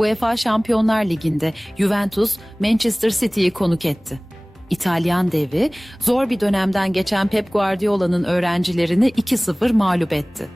UEFA Şampiyonlar Ligi'nde Juventus Manchester City'yi konuk etti. İtalyan devi zor bir dönemden geçen Pep Guardiola'nın öğrencilerini 2-0 mağlup etti.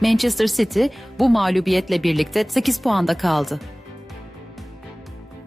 Manchester City bu mağlubiyetle birlikte 8 puanda kaldı.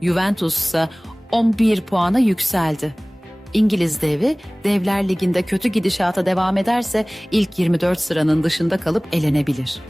Juventus ise 11 puana yükseldi. İngiliz devi Devler Ligi'nde kötü gidişata devam ederse ilk 24 sıranın dışında kalıp elenebilir.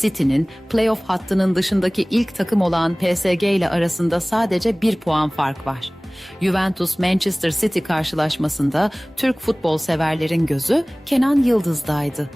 City'nin playoff hattının dışındaki ilk takım olan PSG ile arasında sadece bir puan fark var. Juventus Manchester City karşılaşmasında Türk futbol severlerin gözü Kenan Yıldız'daydı.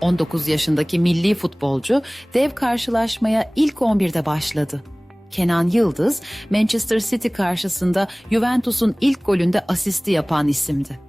19 yaşındaki milli futbolcu dev karşılaşmaya ilk 11'de başladı. Kenan Yıldız, Manchester City karşısında Juventus'un ilk golünde asisti yapan isimdi.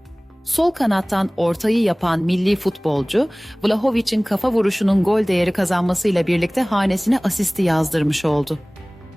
Sol kanattan ortayı yapan milli futbolcu, Vlahovic'in kafa vuruşunun gol değeri kazanmasıyla birlikte hanesine asisti yazdırmış oldu.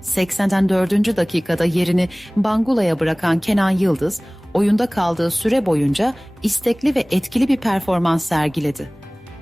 84. dakikada yerini Bangula'ya bırakan Kenan Yıldız, oyunda kaldığı süre boyunca istekli ve etkili bir performans sergiledi.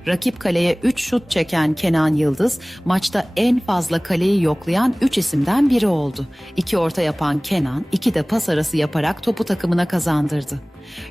Rakip kaleye 3 şut çeken Kenan Yıldız maçta en fazla kaleyi yoklayan 3 isimden biri oldu. İki orta yapan Kenan, iki de pas arası yaparak topu takımına kazandırdı.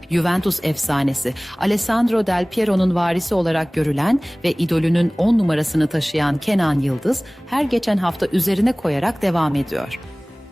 Juventus efsanesi Alessandro Del Piero'nun varisi olarak görülen ve idolünün 10 numarasını taşıyan Kenan Yıldız her geçen hafta üzerine koyarak devam ediyor.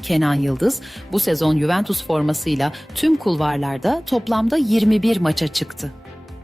Kenan Yıldız bu sezon Juventus formasıyla tüm kulvarlarda toplamda 21 maça çıktı.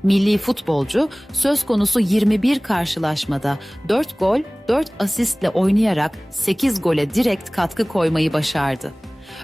Milli futbolcu söz konusu 21 karşılaşmada 4 gol, 4 asistle oynayarak 8 gole direkt katkı koymayı başardı.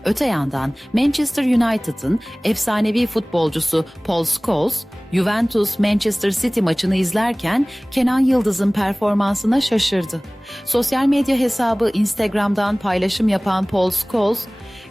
Öte yandan Manchester United'ın efsanevi futbolcusu Paul Scholes, Juventus Manchester City maçını izlerken Kenan Yıldız'ın performansına şaşırdı. Sosyal medya hesabı Instagram'dan paylaşım yapan Paul Scholes,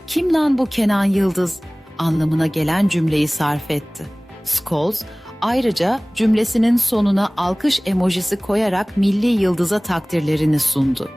"Kim lan bu Kenan Yıldız?" anlamına gelen cümleyi sarf etti. Scholes Ayrıca cümlesinin sonuna alkış emojisi koyarak milli yıldıza takdirlerini sundu.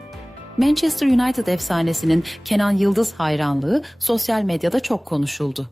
Manchester United efsanesinin Kenan Yıldız hayranlığı sosyal medyada çok konuşuldu.